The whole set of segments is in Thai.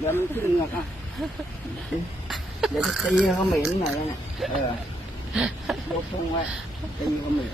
ดี๋ยวมันขึ้นเหงือกอะเดี๋ยวจะตีเขาเหม็นหน่อยนะเนี่ยเออยกทงไว้ตีเขาเหม็น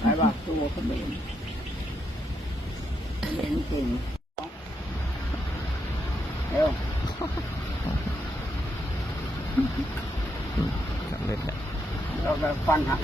ไอ้บ้าตัวเขาเหม็นเหม็นจริงเร็วสำเร็จแล้วเราก็ฟันหัก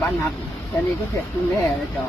ฟันหักแต่นี่ก็เจ็บตรงแน่เลยจอ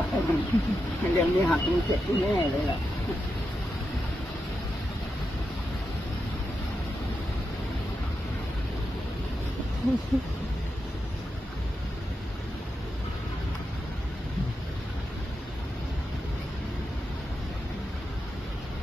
เรื่องนี้หักมันเจ็บตรงแน่เลยล่ะ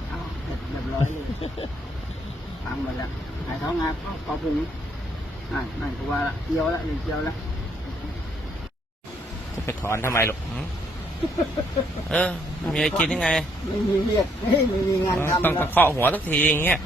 เอาเสร็จเรียบร้อยเลยทำหมดแล้วหายท้องงานก็ขอบคุณอ่านั่นก็ว่าละเกี่ยวละหนึ่งเกี่ยวละจะไปถอนทำไมหรอกหืมเออไม่มีอะไรกินยังไง ไม่มีเรียกเฮ้ยไม่มีงานต้องทำแล้วเคาะหัวสักทีอย่างเงี้ย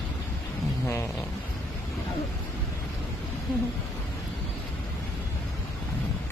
อื้อหือ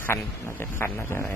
คัน น่าจะคัน น่าจะอะไร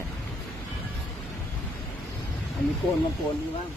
อันนี้โกนมาโกนดีบ้าง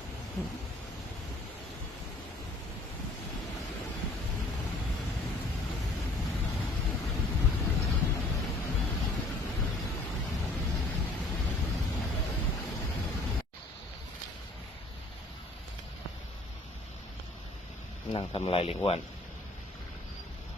นั่งทำอะไรเหลียงอ้วน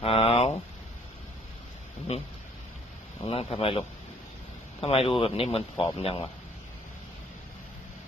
หาวอื้อหือนั่งทำอะไรลูกทำไมดูแบบนี้เหมือนผอมยังวะ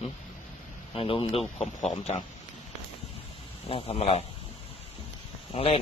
หึทำไมดูดูผอมๆจังนั่งทำอะไรนั่งเล่น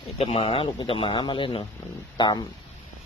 ไอ้แต่หมาลูกเป็นแต่หมามาเล่นเนาะมันตาม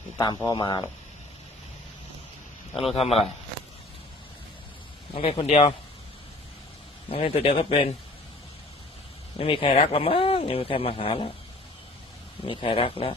มันตามพ่อมาหรอกแล้วเราทำอะไรนั่งเล่นคนเดียวนั่งเล่นตัวเดียวก็เป็น ไม่มีใครรักแล้วมั้งไม่มีใครมาหาแล้วไม่มีใครรักแล้ว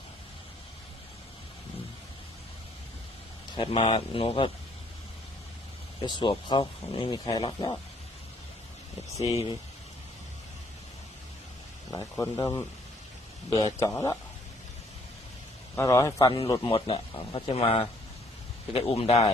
อืมใค รมาหนูก็ไปสวบเขาไม่มีใครรักแล้วเอฟซีหลายคนเริ่มเบื่อจ๋อแล้วก็รอให้ฟันหลุดหมดเนี่ยเขาจะมาจะได้อุ้มได้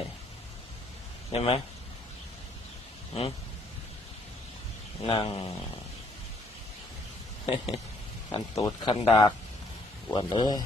ใช่ไหมนั่งคันตูดคันดาบอ้วนเลย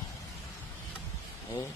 เอ้ย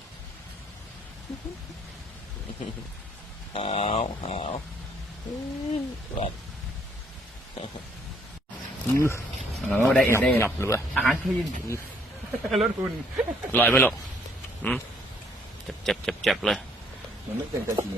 หาวหาวอื้ออ้วนเออได้เอ็ดได้หยับหรือเปล่าอาหารคลีนลดทุนลอยไหมลูกอืมเจ็บเจ็บเจ็บเจ็บเลยมันไม่เป็นกระชี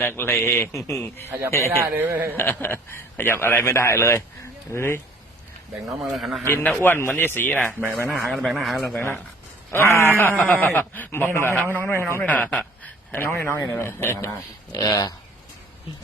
นักเลงขยับไม่ได้เลยเว้ยขยับอะไรไม่ได้เลยเฮ้ยแบ่งน้องมาเลยหันหน้าหากินนะอ้วนเหมือนยายสีนะแบ่งแบ่งหน้าหากันแบ่งหน้าหากันแบ่งหน้า อ้าวให้น้องให้น้องให้น้องด้วยให้น้องด้วยหน่อยให้น้องให้น้องให้น้องเลยหันหน้าเออ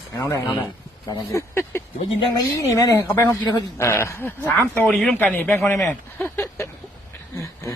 ให้น้องด้วยให้น้องด้วยแบ่งกันกินจะไปกินยังไงนี่แม่เนี่ยเขาแบ่งเขากินเขาเออสามโตนี่ร่วมกันนี่แบ่งเขาได้ไหม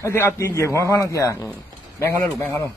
แล้วจะเอาตีนเหยียบหัวเขาลังเทียอืมแบ่งเขาเลยลูกแบ่งเขาเลย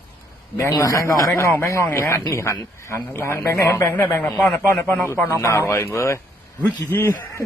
แบ่งแบ่งน้องแบ่งน้องแบ่งน้องเห็นไหมหันนี่หันหันหันแบ่งได้เห็นแบ่งได้แบ่งแบบป้อนป้อนป้อนน้องป้อนน้องหป้อน้านน้องลอยเว้ยเฮ้ยกี่ที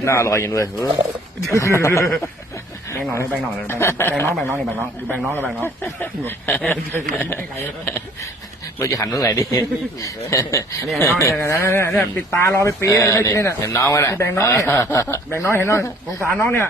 หน้าลอยอย่างเลยเออแบ่งน้องเลยแบ่งน้องเลยแบ่งแบ่งน้องแบ่งน้องนี่แบ่งน้องอยู่แบ่งน้องแล้วแบ่งน้องเราจะหันตรงไหนดีอันนี้น้องเนี่ยเนี่ยเนี่ยปิดตารอไปปีเลยไม่กินเนี่ยเห็นน้องไหมล่ะแบ่งน้องเนี่ยแบ่งน้องเห็นน้องสงสารน้องเนี่ย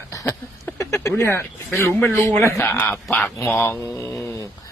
ดูเนี่ยเป็นหลุมเป็นรูมาเลยอาปากมอง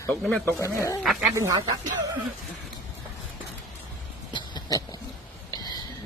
ตกนะแม่ตกนะแม่กัดกัดดึงหางกัด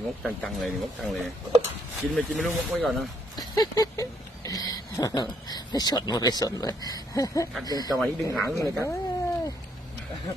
งกจังๆเลยงกจังเลย กินไม่กินไม่รู้งกไว้ก่อนนะ ไม่สนมันไม่สนเลยกัดดึงจังหวะนี้ดึงหางเลยกัด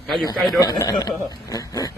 ใครอยู่ใกล้โดน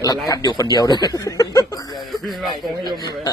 เรากัดอยู่คนเดียวด้วยวิ่งรอบกรงให้โยมดูเลย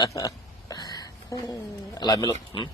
อะไรไม่รู้หืม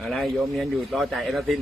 อะไรโยมเนียนอยู่รอจ่ายเอนาติน